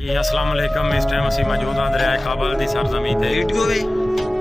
ਜੀ, ਅਸਲਾਮ ਅਲੈਕਮ, ਇਸ ਟਾਈਮ ਅਸੀਂ ਮੌਜੂਦ ਹਾਂ ਦਰਿਆ ਕਾਬਲ ਦੀ ਸਰਜ਼ਮੀਨ ਤੇ। ਵੀਡੀਓ ਵੇ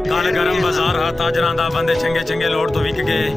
ਕੱਲ ਗਰਮ ਬਾਜ਼ਾਰ ਹਾ ਤਾਜਰਾਂ ਦਾ ਬੰਦੇ ਚੰਗੇ ਚੰਗੇ ਲੋੜ ਤੋਂ ਵਿਕ ਗਏ।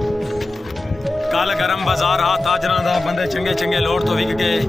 ਕੱਲ ਗਰਮ ਬਾਜ਼ਾਰ ਹਾ ਤਾਜਰਾਂ ਦਾ ਬੰਦੇ ਚੰਗੇ ਚੰਗੇ ਲੋੜ ਤੋਂ ਵਿਕ ਗਏ।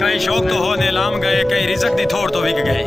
ਕਈ ਸ਼ੌਕ ਤੋਂ ਹੋ ਨੀਲਾਮ ਗਏ, ਕਈ ਰਿਜ਼ਕ ਦੀ ਥੋੜ ਤੋਂ ਵਿਕ ਗਏ।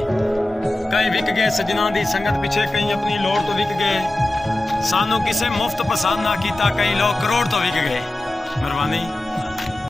ਕਈ ਵਿਕ ਗਏ ਸਜਣਾ ਦੀ ਸੰਗਤ ਪਿੱਛੇ, ਕਈ ਆਪਣੀ ਲੋੜ ਤੋਂ ਵਿਕ ਗਏ। ਸਾਨੂੰ ਕਿਸੇ ਮੁਫਤ ਪਸੰਦ ਨਾ ਕੀਤਾ, ਕਈ ਲੋਕ ਕਰੋੜ ਤੋਂ ਵਿਕ ਗਏ। ਮਿਹਰਬਾਨੀ।